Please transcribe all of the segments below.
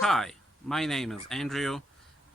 Hi, my name is Andrew.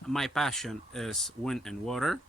My passion is wind and water.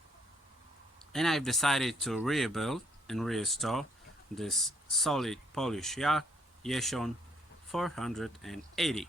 And I've decided to rebuild and restore this solid Polish yacht, Jesion 480.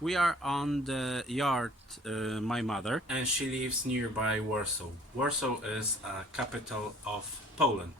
We are on the yard, uh, my mother, and she lives nearby Warsaw. Warsaw is a capital of Poland.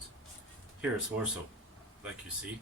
Here's Warsaw, like you see.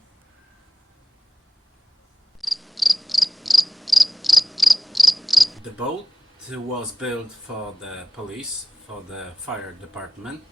The boat was built for the police, for the fire department,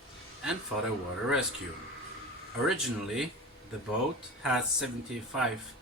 and for the water rescue. Originally, the boat had 75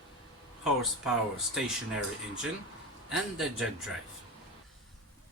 horsepower stationary engine and the jet drive.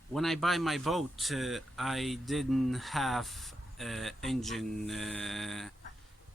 When I buy my boat, uh, I didn't have uh, engine uh,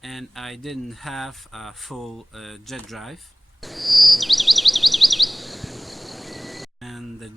and I didn't have a full uh, jet drive.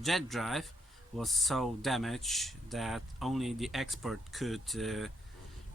Jet drive was so damaged that only the expert could uh,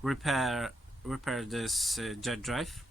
repair repair this uh, jet drive.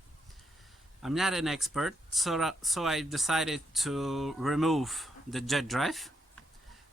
I'm not an expert, so so I decided to remove the jet drive,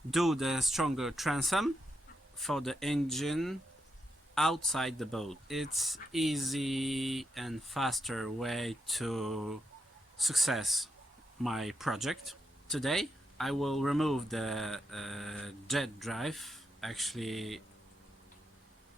do the stronger transom for the engine outside the boat. It's easy and faster way to success my project. Today I will remove the uh, jet drive, actually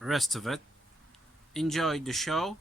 rest of it. Enjoy the show.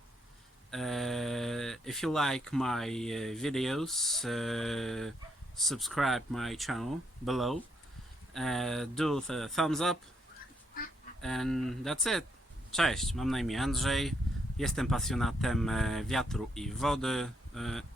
Uh, if you like my uh, videos, uh, subscribe my channel below. Uh, do the thumbs up. And that's it. Cześć, mam na imię Andrzej. Jestem pasjonatem e, wiatru i wody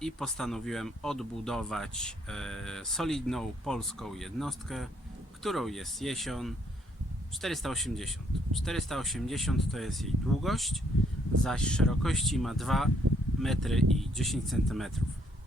i postanowiłem odbudować e, solidną polską jednostkę, którą jest jesion 480. 480 to jest jej długość, zaś szerokości ma 2 metry i 10 cm.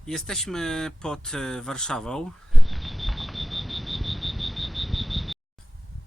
Jesteśmy pod e, Warszawą.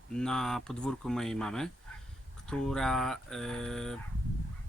Na podwórku mojej mamy, która e,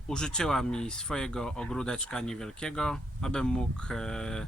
użyczyła mi swojego ogródeczka niewielkiego, abym mógł e,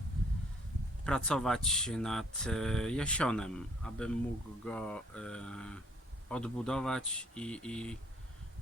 pracować nad e, jesionem, abym mógł go e, odbudować i, i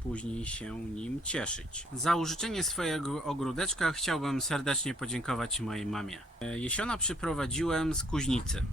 później się nim cieszyć. Za użyczenie swojego ogródeczka chciałbym serdecznie podziękować mojej mamie. Jesiona przyprowadziłem z Kuźnicy.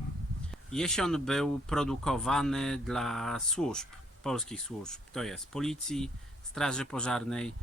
Jesion był produkowany dla służb, polskich służb, to jest policji, straży pożarnej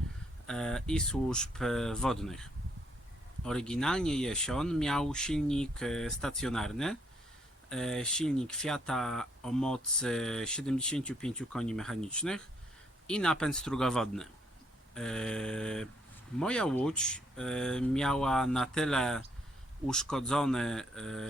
i służb e, wodnych. Oryginalnie Jesion miał silnik e, stacjonarny, e, silnik Fiata o mocy 75 koni mechanicznych i napęd strugowodny. E, Moja łódź e, miała na tyle uszkodzony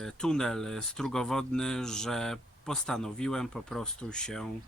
e, tunel strugowodny, że postanowiłem po prostu się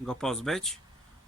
go pozbyć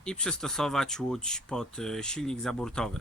i przystosować łódź pod e, silnik zaburtowy.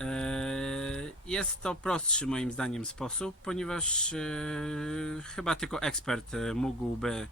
E, Jest to prostszy moim zdaniem sposób, ponieważ e, chyba tylko ekspert mógłby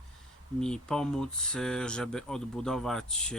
mi pomóc, żeby odbudować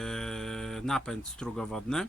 napęd strugowodny.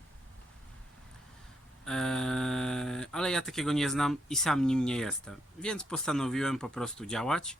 Ale ja takiego nie znam i sam nim nie jestem, więc postanowiłem po prostu działać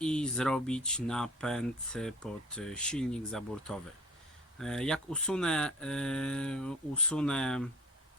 i zrobić napęd pod silnik zaburtowy. E, Jak usunę, e, usunę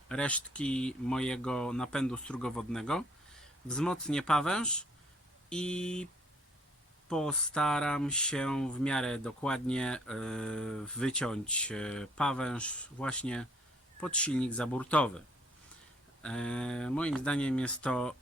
resztki mojego napędu strugowodnego, wzmocnię pawęż i postaram się w miarę dokładnie e, wyciąć pawęż właśnie pod silnik zaburtowy. Moim zdaniem jest to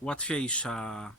łatwiejsza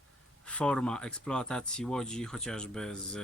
forma eksploatacji łodzi, chociażby z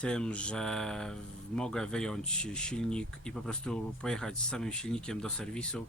tym, że mogę wyjąć silnik i po prostu pojechać z samym silnikiem do serwisu,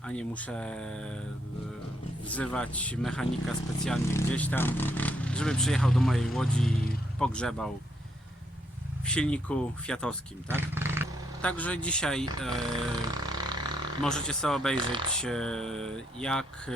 a nie muszę e, wzywać mechanika specjalnie gdzieś tam, żeby przyjechał do mojej łodzi i pogrzebał w silniku fiatowskim, tak? Także dzisiaj e, możecie sobie obejrzeć, e, jak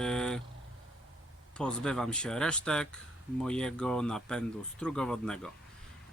pozbywam się resztek mojego napędu strugowodnego.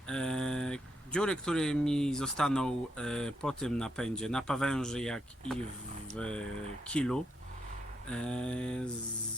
E, dziury, które mi zostaną e, po tym napędzie, na pawęży, jak i w kilu, e,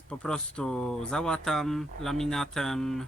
po prostu załatam laminatem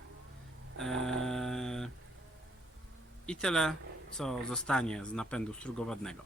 i tyle, co zostanie z napędu strugowodnego.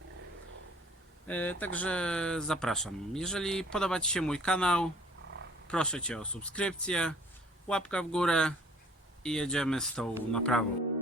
E, Także zapraszam. Jeżeli podoba Ci się mój kanał, proszę Cię o subskrypcję, łapka w górę i jedziemy z tą naprawą.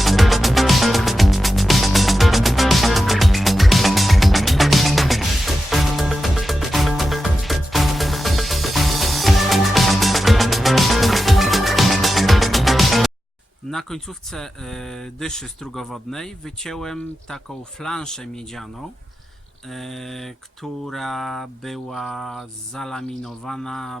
Na końcówce e, dyszy strugowodnej wycięłem taką flanszę miedzianą, e, która była zalaminowana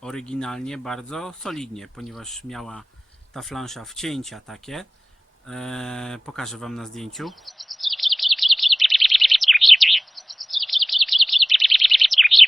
oryginalnie bardzo solidnie, ponieważ miała ta flansza wcięcia takie. E, pokażę Wam na zdjęciu.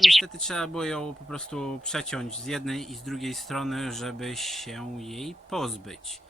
Niestety trzeba było ją po prostu przeciąć z jednej i z drugiej strony, żeby się jej pozbyć.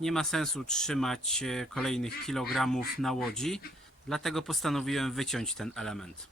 Nie ma sensu trzymać e, kolejnych kilogramów na łodzi, dlatego postanowiłem wyciąć ten element.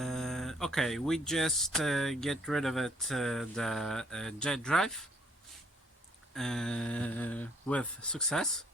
Uh, okay, we just uh, get rid of it, uh, the uh, jet drive uh, with success.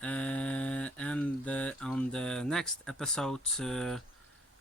Uh, and uh, on the next episode, uh,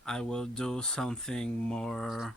I will do something more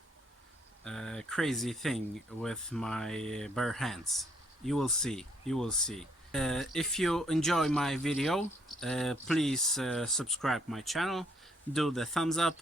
uh, crazy thing with my bare hands. You will see. You will see. Uh, if you enjoy my video, uh, please uh, subscribe my channel. Do the thumbs up.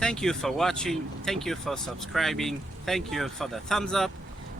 Thank you for watching. Thank you for subscribing. Thank you for the thumbs up.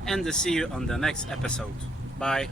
And see you on the next episode. Bye.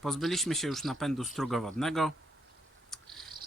Pozbyliśmy się już napędu strugowodnego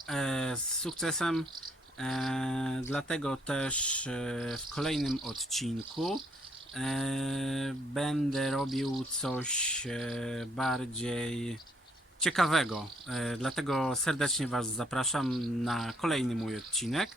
e, z sukcesem. E, dlatego też e, w kolejnym odcinku będę robił coś e, bardziej ciekawego. E, dlatego serdecznie Was zapraszam na kolejny mój odcinek.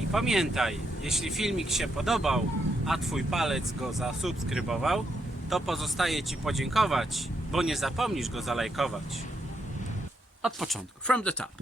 I pamiętaj, jeśli filmik się podobał, a Twój palec go zasubskrybował, to pozostaje Ci podziękować, bo nie zapomnisz go zalajkować. Od początku, from the top.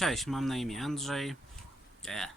Cześć, mam na imię Andrzej. Yeah.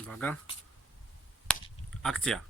Uwaga. Akcja.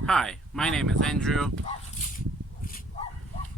Hi, my name is Andrew.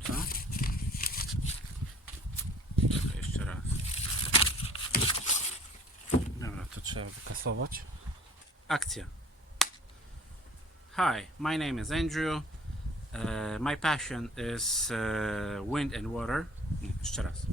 Co? To jeszcze raz. Dobra, to trzeba wykasować. Akcja. Hi, my name is Andrew. Uh, my passion is uh, wind and water. Jeszcze raz.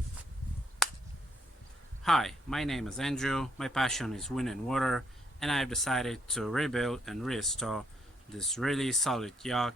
Hi, my name is Andrew. My passion is wind and water, and I've decided to rebuild and restore this really solid yacht,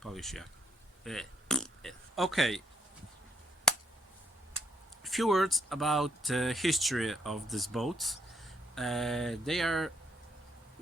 Polish yacht. Eh, eh. Okay. Few words about the history of these boats. Uh, they are,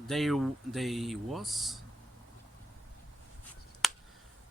they they was.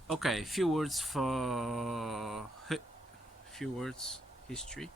Okay, few words for few words history.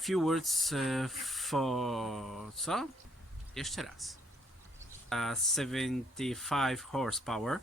Few words uh, for co? Jeszcze raz. Uh, 75 horsepower.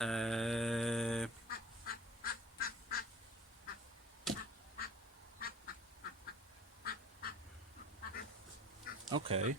Uh, Okej.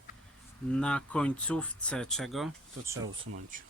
Na końcówce czego? To trzeba usunąć.